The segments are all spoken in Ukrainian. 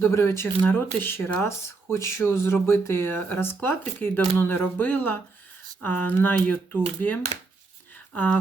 Добрий вечір, народ. І ще раз хочу зробити розклад, який давно не робила на Ютубі.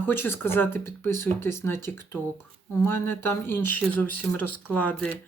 Хочу сказати, підписуйтесь на TikTok. У мене там інші зовсім розклади.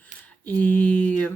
І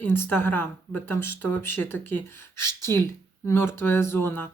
Інстаграм, бо там що взагалі такий штіль, мертва зона.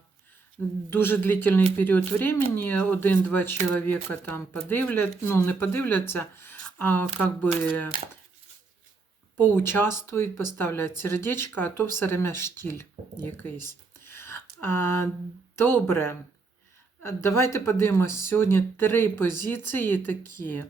Дуже длительний період времени, один-два чоловіка там подивлять, ну не подивляться, а как би поучаствують, поставлять сердечко, а то все время штіль якийсь. Добре. Давайте подивимось сьогодні три позиції такі.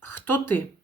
Хто ти?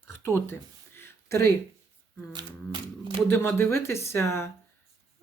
Хто ти? Три. Будемо дивитися.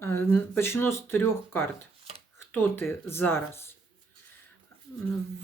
Е, Почну з трьох карт. Хто ти зараз?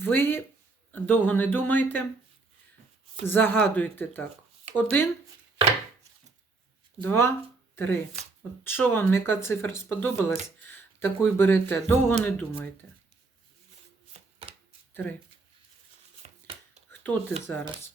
Ви довго не думайте, загадуйте так. Один, два, три. От що вам, яка цифра сподобалась, таку й берете. Довго не думайте. Три. Хто ти зараз?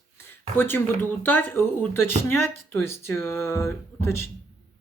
Потім буду уточняти, тобто, е, уточ...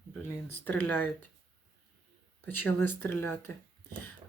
блін, стріляють. Почали стріляти.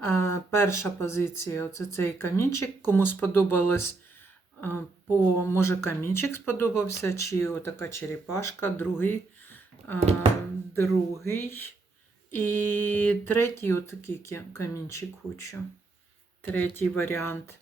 А, перша позиція оце цей камінчик. Кому сподобалось, по, може камінчик сподобався, чи отака черепашка, другий, другий. І третій отакий камінчик хочу. Третій варіант.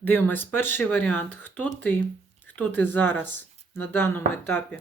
Дивимось, перший варіант. Хто ти? Хто ти зараз на даному етапі?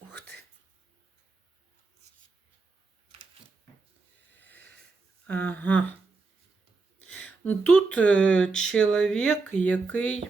Ух ти. Ага. Ну, Тут е, чоловік, який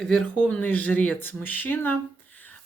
верховний жрець, мужчина.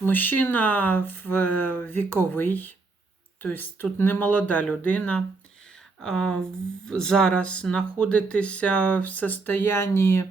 Мужчина е, віковий, тобто тут не молода людина. Зараз знаходитися в состоянні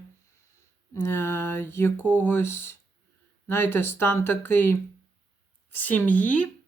е, якогось, знаєте, стан такий в сім'ї.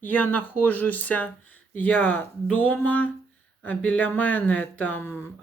Я знаходжуся, я вдома, біля мене там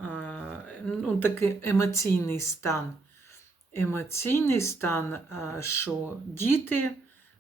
ну, такий емоційний стан. Емоційний стан, що діти,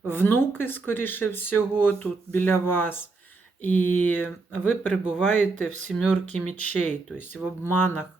внуки, скоріше всього, тут біля вас. І ви перебуваєте в сімерці мечей, тобто в обманах,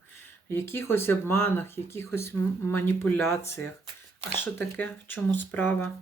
в якихось обманах, якихось маніпуляціях. А що таке? В чому справа?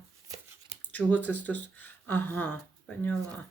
Чого це стосується? Ага, поняла.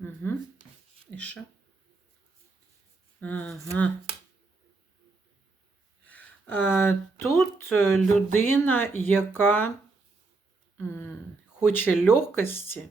Угу. І що? Ага. А, Тут е, людина, яка хоче легкості,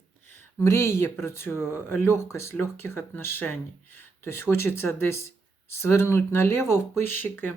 мріє про цю легкость, легких отношений. Тобто хочеться десь свернуть наліво в пищики,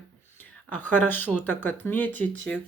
а хорошо так відмітити. Е,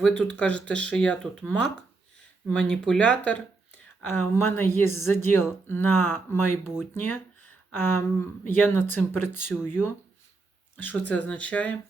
Ви тут кажете, що я тут маг, маніпулятор. Е, У мене є заділ на майбутнє. Ем, Я над цим працюю. Що це означає?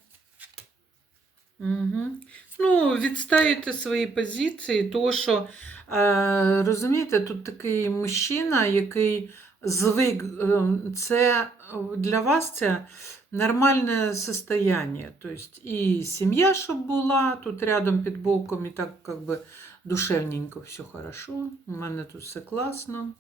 Угу. Ну, відстаєте свої позиції, то що, е, розумієте, тут такий мужчина, який звик, е, це е, для вас це нормальне состояние. Тобто і сім'я, щоб була тут рядом під боком, і так как би душевненько все хорошо. У мене тут все класно.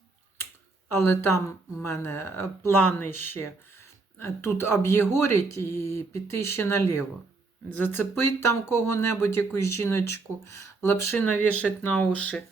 Але там у мене е, плани ще е, тут об'єгорять і піти ще наліво. Зацепить там кого-небудь, якусь жіночку, лапши навішать на уші.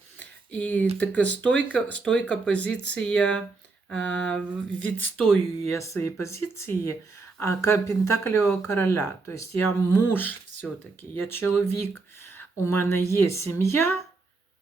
І така стойка, стойка позиція, е, відстоюю я свої позиції а, Пентаклівого короля. Тобто я муж все-таки, я чоловік, у мене є сім'я,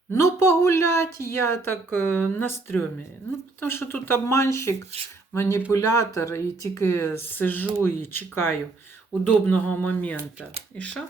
Ну, погулять я так е, на стрьомі. Ну, тому що тут обманщик, маніпулятор, і тільки сижу і чекаю удобного моменту. І що?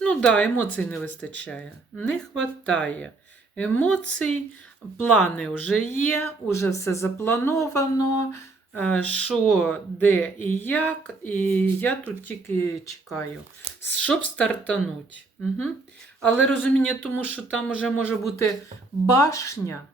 Ну так, да, емоцій не вистачає. Не вистачає. Емоцій, плани вже є, вже все заплановано. Е, Що, де і як, і я тут тільки чекаю, щоб стартанути. Угу. Але розуміння тому, що там вже може бути башня.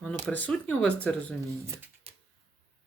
Воно присутнє у вас це розуміння?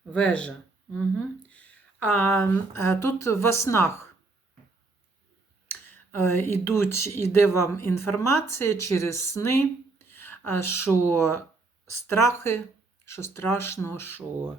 Вежа. Угу. А, а тут в снах е, ідуть, іде вам інформація через сни, що страхи, що страшно, що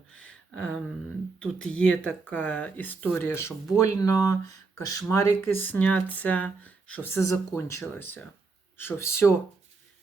тут є така історія, що больно, кошмарики сняться, що все закончилося, що все,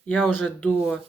я вже до,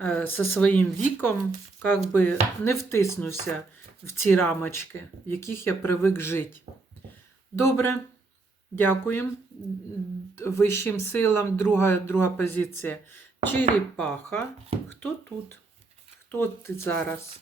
е, со своїм віком как би не втиснуся в ці рамочки, в яких я привик жити. Добре, дякуємо вищим силам. Друга, друга позиція. Черепаха. Хто тут? Хто ти зараз?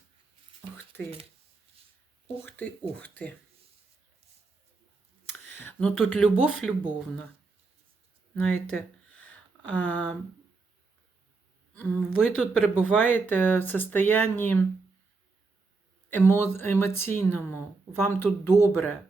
Ух ти. Ух ти, ух ти. Ну тут любов любовна. Знаєте, а, ви тут перебуваєте в состоянні емо, емоційному, вам тут добре.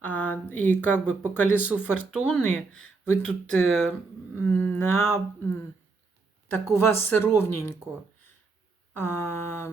А, і как би по колесу фортуни ви тут е, на так у вас ровненько. А,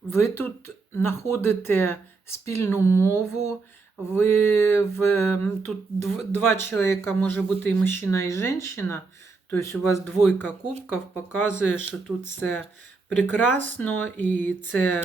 ви тут знаходите спільну мову. Ви в, тут два чоловіка, може бути і мужчина, і жінка. Тобто у вас двойка кубків показує, що тут все прекрасно, і це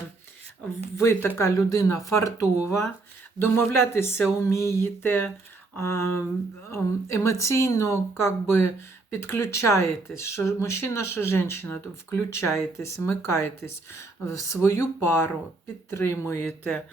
ви така людина фартова, домовлятися вмієте, ем, емоційно как би, підключаєтесь, що мужчина, що жінка, включаєтесь, вмикаєтесь в свою пару, підтримуєте.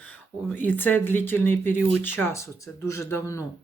І це длительний період часу, це дуже давно.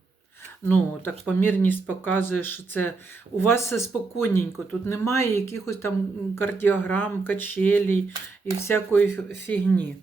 Ну, так помірність показує, що це у вас все спокійненько, тут немає якихось там кардіограм, качелей і всякої фі- фігні.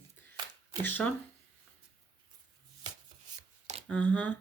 І що? Ага.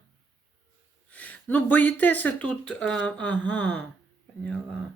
Ну, боїтеся тут. А, ага, поняла.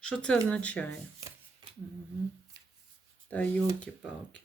Що це означає? Угу. Та йолки-палки.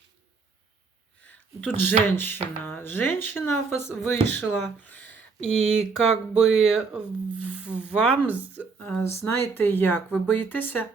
Тут женщина. Женщина вийшла. І как би вам, знаєте як, ви боїтеся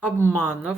обманів,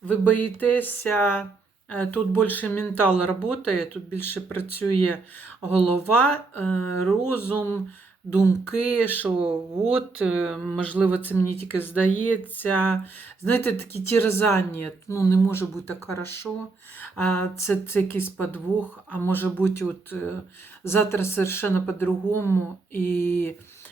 ви боїтеся, е, тут більше ментал працює, тут більше працює голова, е, розум, думки, що от, е, можливо, це мені тільки здається. Знаєте, такі терзання, ну не може бути так хорошо, а це, це якийсь подвох, а може бути от, е, завтра совершенно по-другому. І,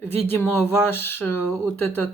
видимо, ваш е, от этот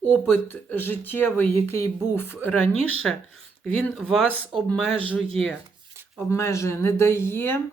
опит життєвий, який був раніше, він вас обмежує, обмежує, не дає,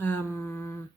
ем,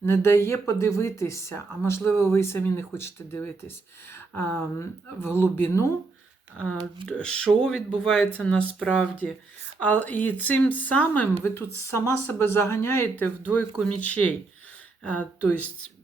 не дає подивитися, а можливо, ви самі не хочете дивитись в глибину, що відбувається насправді. І цим самим ви тут сама себе заганяєте в двойку мічей. Тобто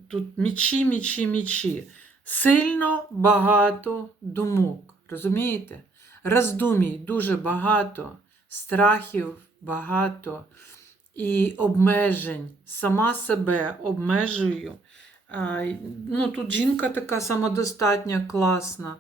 тут мічі, мічі, мічі. Сильно багато думок. Розумієте? Роздумій дуже багато, страхів багато і обмежень. Сама себе обмежую. Ну, тут жінка така самодостатня, класна,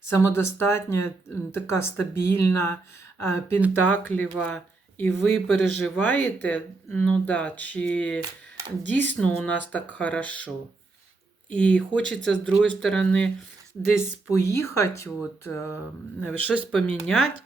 самодостатня, така стабільна, пентакліва. І ви переживаєте, ну да, чи дійсно у нас так хорошо. І хочеться з другої сторони десь поїхати, от, е, щось поміняти,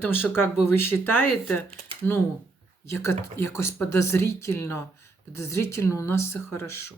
тому що як би ви вважаєте, ну, яка- якось подозрительно, подозрительно у нас все хорошо.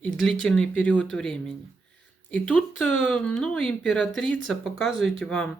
І длительний період времени. І тут е, ну, імператриця показує вам,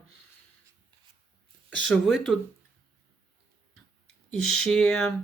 що ви тут іще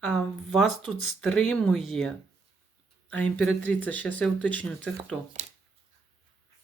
а, вас тут стримує. А імператриця, зараз я уточню, це хто?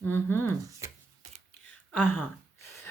Угу. Ага.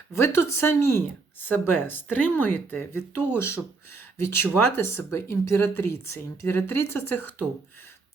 Ви тут самі себе стримуєте від того, щоб відчувати себе імператрицею. Імператриця це хто?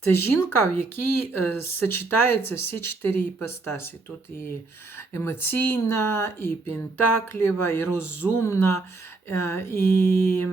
Це жінка, в якій е, сочетаються всі чотири іпостасі. Тут і емоційна, і пентаклєва, і розумна, е, і,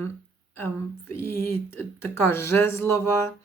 ем, і така жезлова,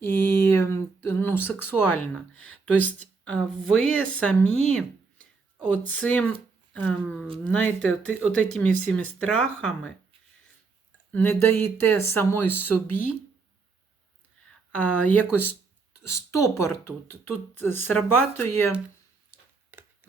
і ну, сексуальна. Тобто е, ви самі оцим, знаєте, от, этими всіми страхами не даєте самой собі а, якось стопор тут. Тут срабатує,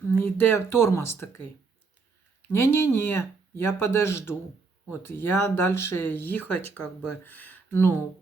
йде тормоз такий. Ні-ні-ні, я подожду. От я дальше їхати, как би, ну,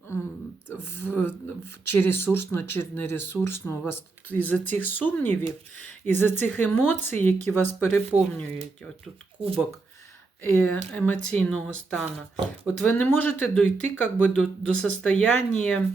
в, в, чи ресурсно, чи не ресурсно. У вас із-за цих сумнівів, із-за цих емоцій, які вас переповнюють, от тут кубок е, емоційного стану, от ви не можете дойти как би, до, до состояння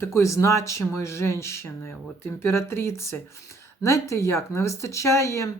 такої значимої жінки, от, імператриці. Знаєте як, не вистачає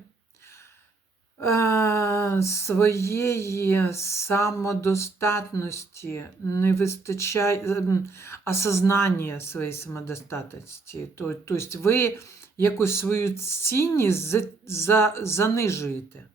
своєї самодостатності, не вистачає ем, осознання своєї самодостатності. Тобто ви якусь свою цінність за, за, занижуєте.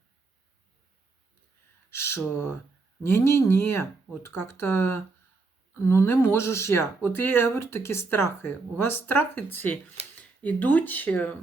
Що ні-ні-ні, от як-то ну не можу ж я. От я говорю такі страхи. У вас страхи ці йдуть е, е,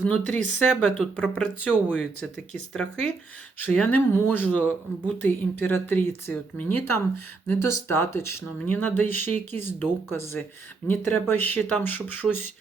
внутрі себе, тут пропрацьовуються такі страхи, що я не можу бути імператрицею. От мені там недостаточно, мені треба ще якісь докази, мені треба ще там, щоб щось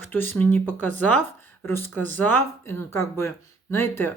хтось мені показав, розказав, ну, как би, знаєте,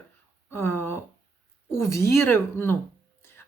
увірив, ну,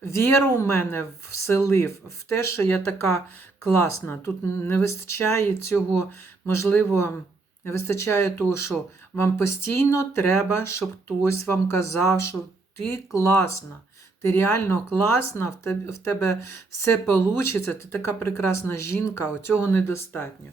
віру в мене вселив в те, що я така класна. Тут не вистачає цього, можливо, не вистачає того, що вам постійно треба, щоб хтось вам казав, що ти класна. Ти реально класна, в тебе, все вийде, ти така прекрасна жінка, цього недостатньо.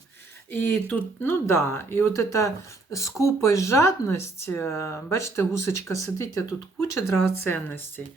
І тут, ну да, і от ця скупость, жадність, е, бачите, гусочка сидить, а тут куча драгоценностей.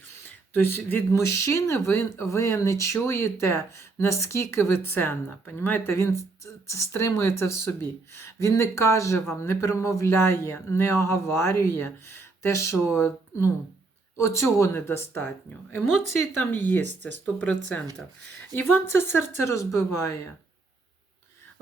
Тобто від мужчини ви, ви не чуєте, наскільки ви ценна. Понімаєте? Він стримує це в собі. Він не каже вам, не промовляє, не оговарює те, що ну, оцього недостатньо. Емоції там є, це 100%. І вам це серце розбиває.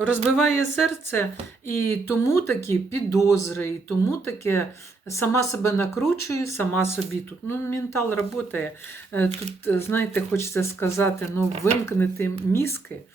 Розбиває серце, і тому такі підозри, і тому таке сама себе накручую, сама собі тут. Ну, ментал працює. Тут, е, знаєте, хочеться сказати, ну, вимкнути мізки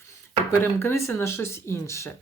і перемкнися на щось інше.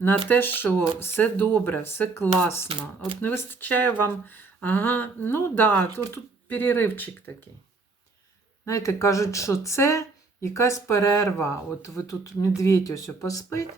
На те, що все добре, все класно. От не вистачає вам. Ага, ну да, тут, тут переривчик такий. Знаєте, кажуть, що це якась перерва. От ви тут медведь ось поспить.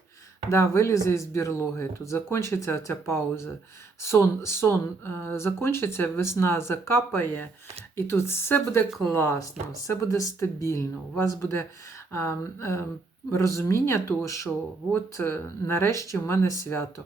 Да, вилізе із бірлоги. Тут закінчиться ця пауза. Сон, сон е, закінчиться, весна закапає, і тут все буде класно, все буде стабільно. У вас буде е, е, розуміння того, що от е, нарешті в мене свято.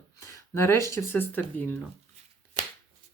Нарешті все стабільно.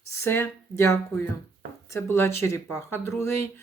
Все, дякую. Це була черепаха, другий,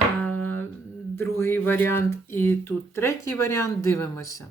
е, другий варіант. І тут третій варіант. Дивимося.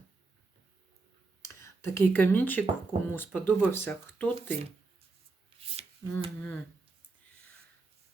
Такий камінчик, кому сподобався, хто ти? Угу.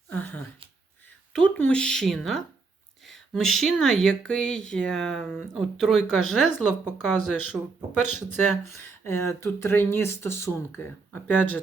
Ага. Тут мужчина. Мужчина, який е, от тройка жезлов показує, що, по-перше, це е, тут тройні стосунки. Опять же,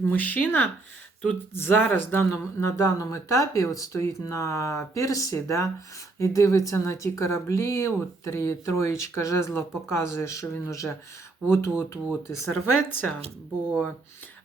мужчина тут зараз на даному етапі от стоїть на пірсі, да, і дивиться на ті кораблі. От троєчка жезлов показує, що він уже от-от-от і сорветься, бо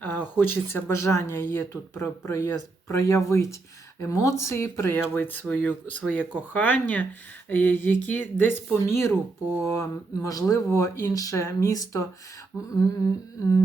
е, хочеться бажання є тут про- проя- проявити емоції, проявити свою, своє кохання, е, які десь по міру, по можливо, інше місто,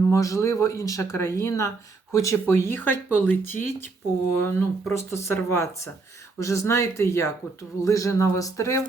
можливо, інша країна. Хоче поїхати, полетіти, по, ну, просто сорватися. Уже знаєте як, от лижи навострив,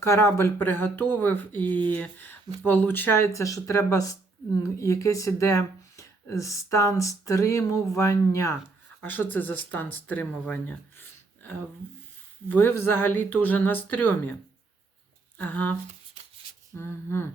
корабль приготовив, і виходить, що треба якийсь іде стан стримування. А що це за стан стримування? Е, Ви взагалі-то вже на стрьомі. Ага. Угу.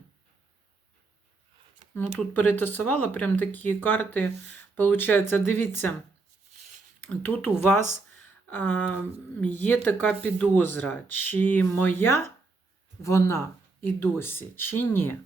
Ну, тут перетасувала прям такі карти. Получається, дивіться, тут у вас є така підозра, чи моя вона і досі, чи ні.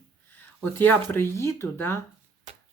От я приїду да,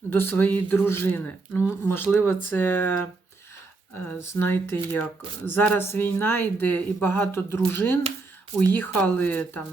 до своєї дружини. Ну, можливо, це, е, знаєте, як, зараз війна йде, і багато дружин уїхали там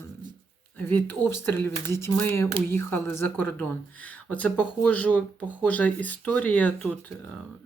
від обстрілів з дітьми уїхали за кордон. Оце похожу, похожа історія тут, е,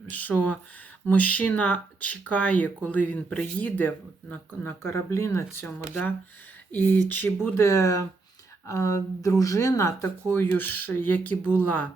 що мужчина чекає, коли він приїде на, на кораблі на цьому, да? і чи буде е, дружина такою ж, як і була.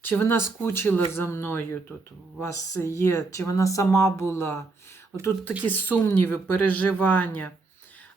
Чи вона скучила за мною тут? У вас є, чи вона сама була? Отут такі сумніви, переживання.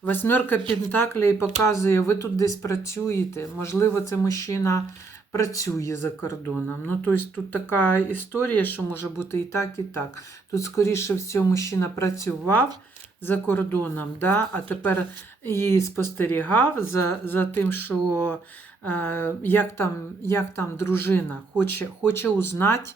Восьмерка Пентаклей показує, ви тут десь працюєте. Можливо, це мужчина працює за кордоном. Ну, тобто тут така історія, що може бути і так, і так. Тут, скоріше всього, мужчина працював за кордоном, да? а тепер і спостерігав за, за тим, що е, як, там, як там дружина хоче, хоче узнати,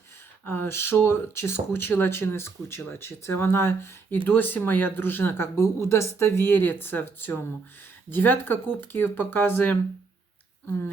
е, що чи скучила, чи не скучила, чи це вона і досі моя дружина, як би удостовіриться в цьому. Дев'ятка кубків показує,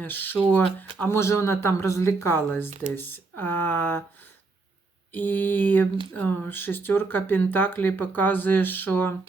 що, а може вона там розлікалась десь. А, і е, шестерка Пентаклей показує, що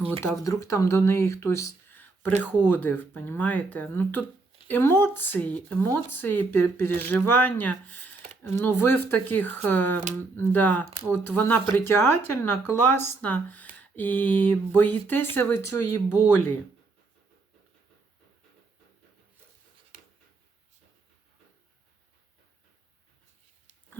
от, а вдруг там до неї хтось приходив, понимаєте? Ну тут емоції, емоції, переживання. Ну, ви в таких, е, да, от вона притягательна, класна, і боїтеся ви цієї болі. Е,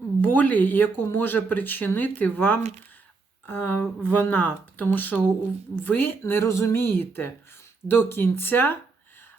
Болі, яку може причинити вам е, вона, тому що ви не розумієте до кінця,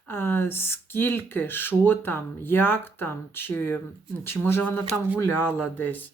е, скільки, що там, як там, чи, чи може вона там гуляла десь.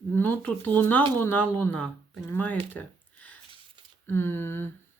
Ну, тут луна, луна, луна, розумієте?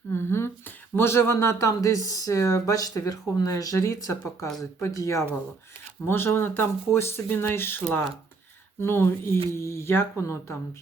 Угу. Може, вона там десь, е, бачите, Верховна Жриця показує по дьяволу. Може, вона там когось собі знайшла. Ну, і як воно там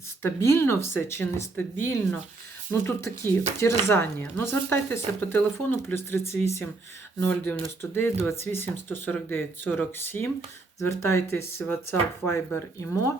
стабільно все чи нестабільно. Ну, тут такі терзання. Ну, звертайтеся по телефону плюс 38 099 28 149 47. Звертайтесь в WhatsApp, Viber і Mo,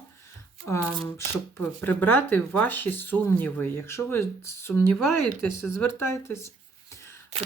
ем, щоб прибрати ваші сумніви. Якщо ви сумніваєтеся, звертайтесь,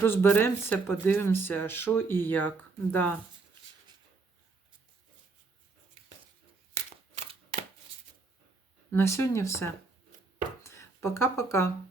розберемося, подивимося, що і як. Да. На сьогодні все. Пока-пока.